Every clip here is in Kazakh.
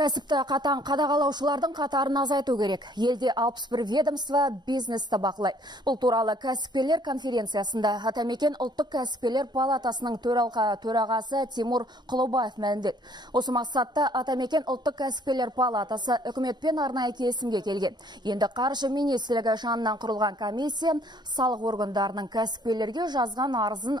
Кәсіпті қатаң қадағалаушылардың қатарын азайту керек. Елде 61 ведомство бизнесті бақылайды. Бұл туралы кәсіпкерлер конференциясында Атамекен ұлттық кәсіпкерлер палатасының төралқа төрағасы Тимур Құлыбаев мәлімдеді. Осы мақсатта Атамекен ұлттық кәсіпкерлер палатасы үкіметпен арнайы келісімге келген. Енді қаржы министрлігі жанынан құрылған комиссия салық органдарының кәсіпкерлерге жазған арызын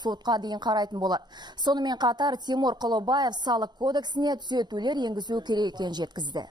сотқа дейін қарайтын болады. Сонымен қатар Тимур Құлыбаев салық кодексіне түзетулер енгізу керек екенін жеткізді.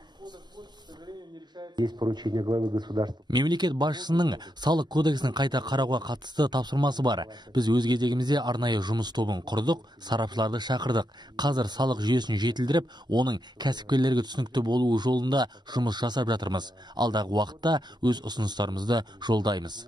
Есть поручение главы государства. Мемлекет басшысының салық кодексін қайта қарауға қатысты тапсырмасы бар. Біз өз кезегімізде арнайы жұмыс тобын құрдық, сарапшыларды шақырдық. Қазір салық жүйесін жетілдіріп, оның кәсіпкерлерге түсінікті болуы жолында жұмыс жасап жатырмыз. Алдағы уақытта өз ұсыныстарымызды жолдаймыз.